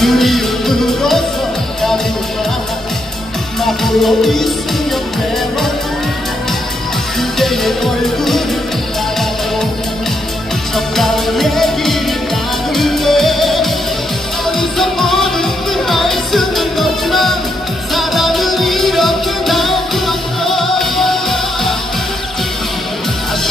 그리움으로서 가지마 나 홀로 있으면 되만 그대의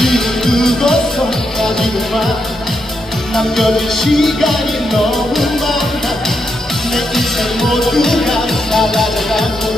다시는 그곳서 가지마. 남겨진 시간이 너무 많아. 내 인생 모두가 사라져가고